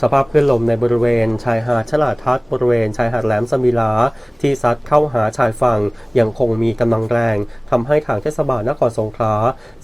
สภาพคลื่นลมในบริเวณชายหาดฉลาดทัดบริเวณชายหาดแหลมสมิลา ที่ซัดเข้าหาชายฝั่งยังคงมีกำลังแรงทำให้ทางเทศบาลนครสงขลา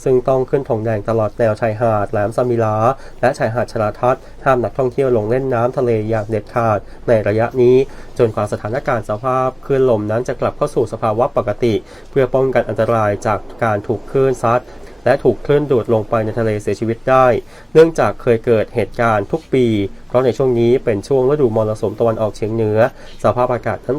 ซึ่งต้องขึ้นธงแดงตลอดแนวชายหาดแหลมสมิลา และชายหาดฉลาดทัดห้ามนักท่องเที่ยวลงเล่นน้ำทะเลอย่างเด็ดขาดในระยะนี้จนกว่าสถานการณ์สภาพคลื่นลมนั้นจะกลับเข้าสู่สภาวะปกติ เพื่อป้องกันอันตรายจากการถูกคลื่นซัด และถูกคลื่นดูดลงไปในทะเลเสียชีวิตได้ เนื่องจากเคยเกิดเหตุการณ์ทุกปี เพราะในช่วงนี้เป็นช่วงฤดูมรสุมตะวันออกเฉียงเหนือ สภาพอากาศทั้น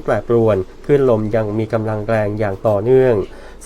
แปรปรวน คลื่นลมยังมีกำลังแรงอย่างต่อเนื่อง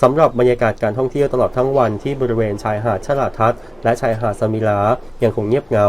สำหรับบรรยากาศการท่องเที่ยวตลอดทั้งวันที่บริเวณชายหาดชลาดทัดและชายหาดสมิลายังคงเงียบเหงา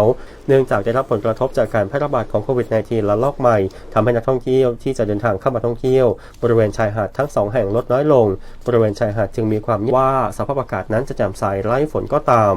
เนื่องจากได้รับผลกระทบจากการแพร่ระบาดของโควิด -19 ระลอกใหม่ทำให้นักท่องเที่ยวที่จะเดินทางเข้ามาท่องเที่ยว บริเวณชายหาดทั้งสองแห่งลดน้อยลง บริเวณชายหาดจึงมีความว่าสภาพอากาศนั้นจะแจ่มใสไร้ฝนก็ตาม